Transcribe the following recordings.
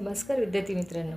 नमस्कार विद्यार्थी मित्रांनो.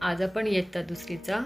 आज आपण इयत्ता दुसरीचा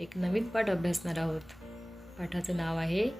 एक नवीन पाठ अभ्यासणार आहोत. पाठाचं नाव आहे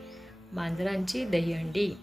मांजरांची दहीहंडी.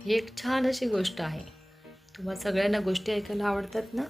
ही एक छान अशी गोष्ट आहे. तुम्हा सगळ्यांना गोष्टी ऐकायला आवडतात ना?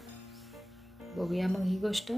बघूया मग ही गोष्ट.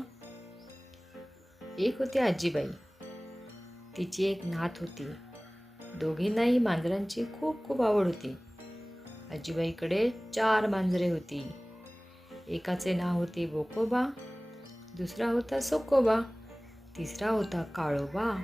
एक होती आजीबाई. तिची एक नात होती. दोघींनाही मांजरांची खूप खूप आवड होती. आजीबाईकडे चार मांजरे होती. एकाचे नाव होते बोकोबा दुसरा होता सोकोबा तिसरा होता काळोबा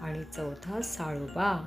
आणि चौथा साळोबा.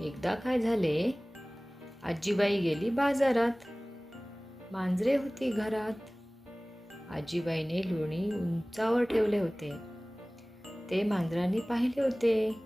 एकदा काय झाले? आजीबाई गेली बाजारात. मांजरे होती घरात. आजीबाईने लोणी उंचावर ठेवले होते. ते मांजरांनी पाहिले होते.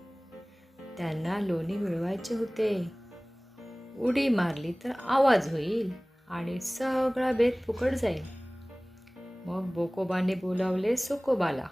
त्यांना लोणी मिळवायचे होते. उडी मारली तर आवाज होईल. आणि सगळा बेत फुकट जाईल. मग बोकोबाने बोलावले सोकोबाला.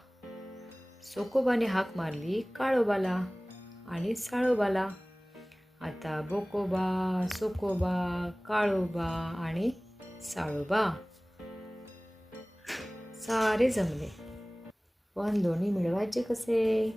सोकोबाने हाक मारली काळोबाला आणि साळोबाला. आता बोकोबा सोकोबा काळोबा आणि साळोबा. सारे जमले. पण दोन्ही मिळवायचे कसे?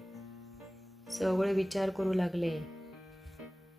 सगळे विचार करू लागले.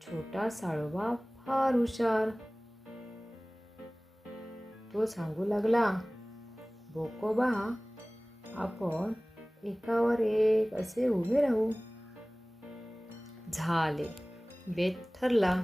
छोटा साळोबा फार हुशार तो सांगू लागला बोकोबा आपण एकावर एक असे उभे राहू. झाले. बेत ठरला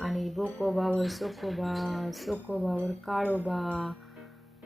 आणि बोकोबावर सोकोबा सोकोबावर काळोबा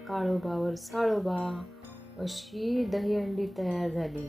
काळोबावर साळोबा अशी दहीहंडी तयार झाली.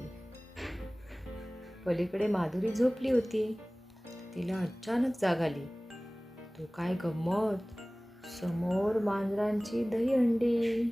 पलीकडे माधुरी झोपली होती. तिला अचानक जाग आली. तो काय गंमत? समोर मांजरांची दहीहंडी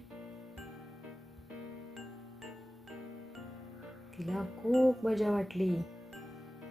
तिला खूप मजा वाटली.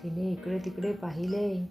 तिने इकडे तिकडे पाहिले.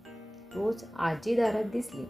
तोच आजी दारात दिसली.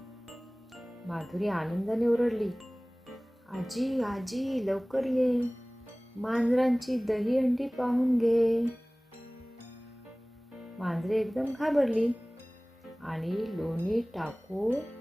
माधुरी आनंदाने ओरडली. आजी आजी लवकर ये. मांजरांची दहीहंडी पाहून घे. मांजरे एकदम घाबरली आणि लोणी टाकून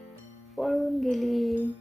पळून गेली